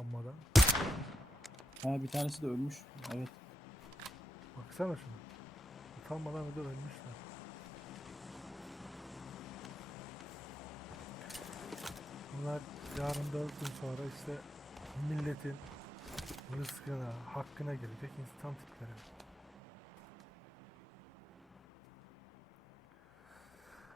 Utanmadan. Ha bir tanesi de ölmüş. Evet. Baksana şuna. Utanmadan bir de ölmüşler. Bunlar yarın dört gün sonra işte milletin rızkına, hakkına gelecek insan tipleri.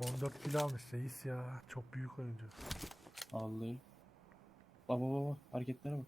...14 kilo almış reis ya. Çok büyük oyuncu. Vallahi. Bak bak bak bak. Hareketlere bak.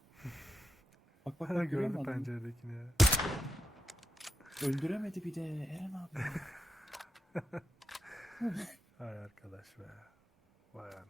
bak bak bak görüyor Gördü musun adamı? penceredekini ya. Öldüremedi bir de Eren abi. Hay arkadaş be. Vay an.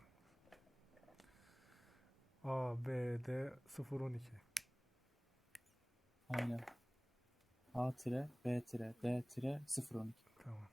A, B, D 012. Aynen. A tire, B tire, D tire 012. Tamam.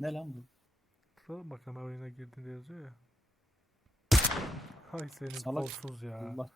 Ne lan bu? Sonra bakalım oyuna girdiğinde yazıyor ya. Hay senin Salak. kolsuz ya. Allah.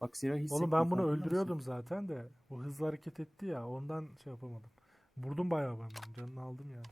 Bak silah hissettim. Oğlum ben bunu farkında mısın? öldürüyordum zaten de. O hızlı hareket etti ya. Ondan şey yapamadım. Vurdum bayağı ben bunun. Canını aldım yani.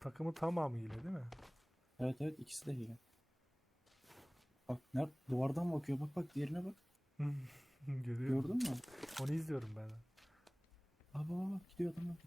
Takımı tamamıyla değil mi? Evet evet ikisi de hile. Bak ne duvardan bakıyor bak bak diğerine bak. Görüyorum. Gördün mü? Onu izliyorum ben. Aa bak bak bak gidiyor adam bak.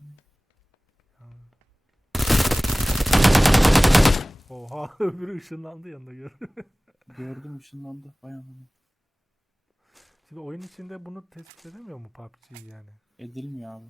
Ha. Oha öbürü ışınlandı yanında gör. Gördüm ışınlandı. Vay anam. Şimdi oyun içinde bunu tespit edemiyor mu PUBG yani? Edilmiyor abi.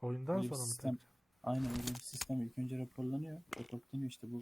Oyundan Öyle sonra mı sistem- tespit? Aynen öyle bir sistem ilk önce raporlanıyor. Raporlanıyor işte bu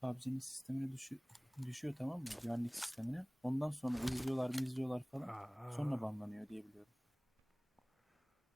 PUBG'nin sistemine düşü düşüyor tamam mı? Güvenlik sistemine. Ondan sonra izliyorlar mı izliyorlar falan. Aa, Sonra banlanıyor diye biliyorum.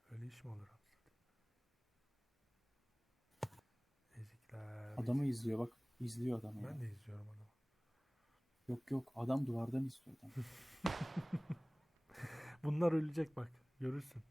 Öyle iş mi olur? Ezikler. Adamı izliyor bak. İzliyor adamı ya. Ben de izliyorum adamı. Yok yok adam duvardan izliyor adam. Bunlar ölecek bak. Görürsün.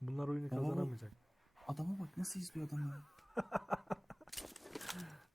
Bunlar oyunu bak. kazanamayacak. Adama bak nasıl izliyor adamı.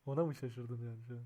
Ona mı şaşırdın yani şu an?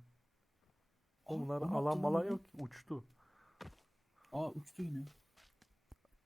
Oğlum Aa, bunlar o ne alan malan yok ki. Uçtu. Aa uçtu yine.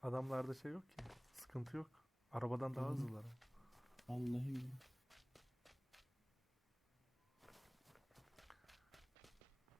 Adamlarda şey yok ki. Sıkıntı yok. Arabadan daha hızlılar. ha. Vallahi billahi.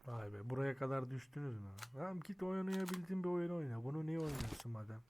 Vay be. Buraya kadar düştünüz mü? Tamam git oynayabildiğin bir oyun oyna. Bunu niye oynuyorsun madem?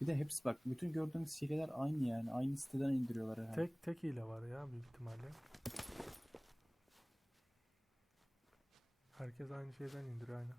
Bir de hepsi bak bütün gördüğümüz şeyler aynı yani. Aynı siteden indiriyorlar herhalde. Tek tek hile var ya büyük ihtimalle. Herkes aynı şeyden indiriyor aynen.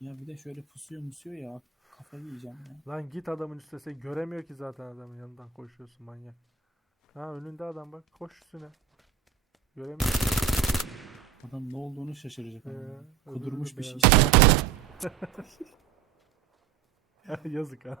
Ya bir de şöyle pusuyor musuyor ya. Kafayı yiyeceğim ya. Lan git adamın üstüne sen göremiyor ki zaten adamın yanından koşuyorsun manyak. Ha önünde adam bak koş üstüne. Göremiyor. Adam ne olduğunu şaşıracak. Ee, ama. Kudurmuş bir şey. Yazık ha.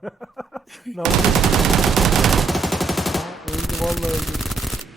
ne öldü vallahi öldü.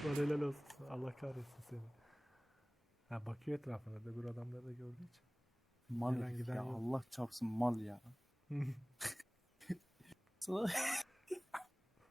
Lan helal olsun. Allah kahretsin seni. Ha bakıyor etrafına da bir adamları da gördüğü için. Mal ya. yok. Allah çarpsın mal ya.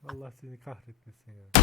Allah seni kahretmesin ya.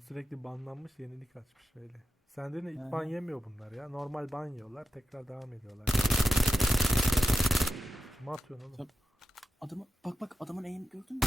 Sürekli banlanmış yenilik açmış öyle. Sende de ilk ban yemiyor bunlar ya. Normal ban yiyorlar. Tekrar devam ediyorlar. Kime atıyorsun oğlum? Adamı bak bak adamın eğim gördün mü?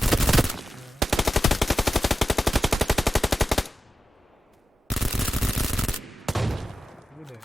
Bu ne ya?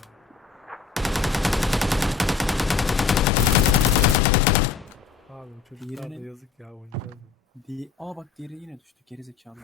Abi bu çocuklar da yazık ya oyuncular da. Diye. Aa bak diğeri yine düştü. Geri zekalı.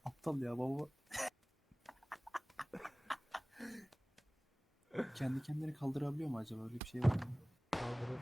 Aptal ya baba. Kendi kendini kaldırabiliyor mu acaba? Öyle bir şey var mı? Kaldırır.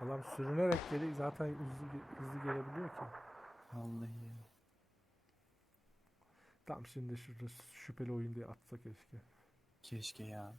Adam sürünerek geliyor zaten hızlı, hızlı gelebiliyor ki. Vallahi ya. Tam şimdi şurada şüpheli oyun diye atsa keşke. Keşke ya.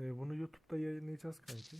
Ee, bunu YouTube'da yayınlayacağız kanki.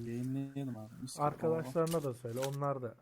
Yayınlayalım abi. Mis gibi. Arkadaşlarına da söyle. Onlar da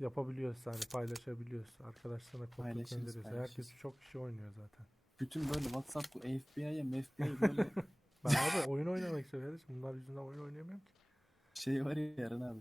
yapabiliyorsa hani paylaşabiliyorsa arkadaşlarına kopya Paylaşırız, gönderiyorsa. Herkes çok kişi oynuyor zaten. Bütün böyle WhatsApp, FBI'ye, MFBI'ye böyle Ben abi oyun oynamak istiyorum kardeşim. Bunlar yüzünden oyun oynayamıyorum ki. şey var ya Eren abi.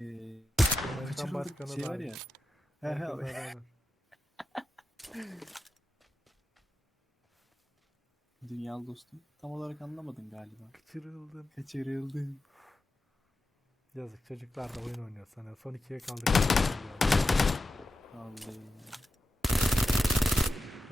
Ee, Amerikan kaçırıldık başkanı şey var ya. He he Herkes abi. Dünyalı dostum. Tam olarak anlamadın galiba. Kaçırıldım. Kaçırıldım. Yazık çocuklar da oyun oynuyor sana. Son ikiye kaldık. Vallahi.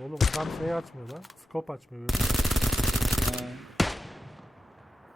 Oğlum adam şey açmıyor lan. Scope açmıyor.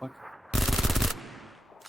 Bak.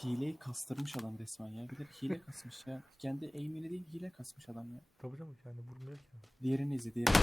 Hileyi kastırmış adam resmen ya. Bir de hile kasmış ya. Kendi aim'ini değil hile kasmış adam ya. Tabii canım kendi vurmuyor ki. Diğerini izle diğerini.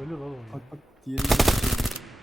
Ölür oğlum. Bak bak diğerini izle.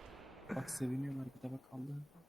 Bak seviniyorlar bir de bak.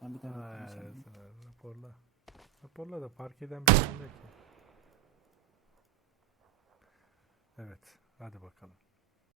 Ben bir daha Ha, evet, sana. evet, raporla. Raporla da fark eden bir şey yok ki. Evet. Hadi bakalım.